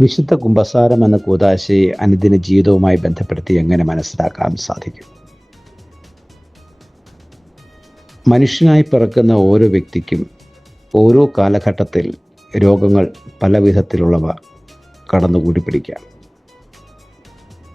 വിശുദ്ധ കുംഭസാരം എന്ന കൂതാശയെ അനുദിന ജീവിതവുമായി ബന്ധപ്പെടുത്തി എങ്ങനെ മനസ്സിലാക്കാൻ സാധിക്കും? മനുഷ്യനായി പിറക്കുന്ന ഓരോ വ്യക്തിക്കും ഓരോ കാലഘട്ടത്തിൽ രോഗങ്ങൾ പല വിധത്തിലുള്ളവ കടന്നുകൂടി പിടിക്കാം.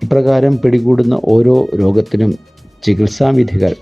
ഇപ്രകാരം പിടികൂടുന്ന ഓരോ രോഗത്തിനും ചികിത്സാവിധികൾ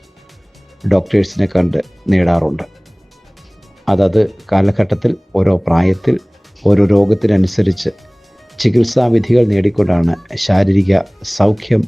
ഡോക്ടേഴ്സിനെ കണ്ട് നേടാറുണ്ട്. അതത് കാലഘട്ടത്തിൽ ഓരോ പ്രായത്തിൽ ഓരോ രോഗത്തിനനുസരിച്ച് ചികിത്സാവിധികൾ നേടിക്കൊണ്ടാണ് ശാരീരിക സൗഖ്യം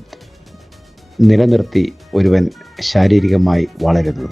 നിലനിർത്തി ഒരുവൻ ശാരീരികമായി വളരുന്നത്.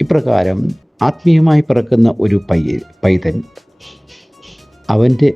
ഇപ്രകാരം ആത്മീയമായി പിറക്കുന്ന ഒരു പയ്യ പൈതൻ അവന്റെ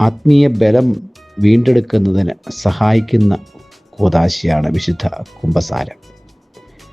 ആത്മീയ ബലം വീണ്ടെടുക്കുന്നതിന് സഹായിക്കുന്ന കൂതാശിയാണ് വിശുദ്ധ കുംഭസാരം.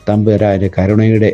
തമ്പുരാന്റെ കരുണയുടെ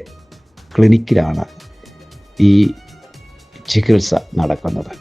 ക്ലിനിക്കിലാണ് ഈ ചികിത്സ നടക്കുന്നത്.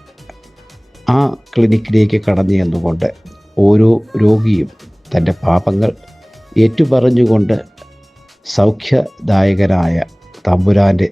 ആ ക്ലിനിക്കിലേക്ക് കടന്നു ചെന്നുകൊണ്ട് ഓരോ രോഗിയും തന്റെ പാപങ്ങൾ ഏറ്റുപറഞ്ഞുകൊണ്ട് സൗഖ്യദായകനായ തമ്പുരാന്റെ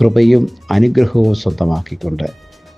കൃപയും അനുഗ്രഹവും സ്വന്തമാക്കിക്കൊണ്ട്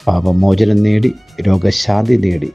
പാപമോചനം നേടി രോഗശാന്തി നേടി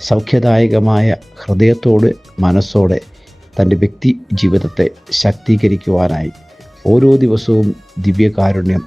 സൗഖ്യദായകമായ ഹൃദയത്തോട് മനസ്സോടെ തന്റെ വ്യക്തി ജീവിതത്തെ ശാക്തീകരിക്കുവാനായി ഓരോ ദിവസവും ദിവ്യകാരുണ്യം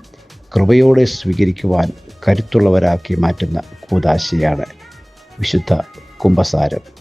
കൃപയോടെ സ്വീകരിക്കുവാൻ കരുത്തുള്ളവരാക്കി മാറ്റുന്ന കൂതാശയാണ് വിശുദ്ധ കുംഭസാരം.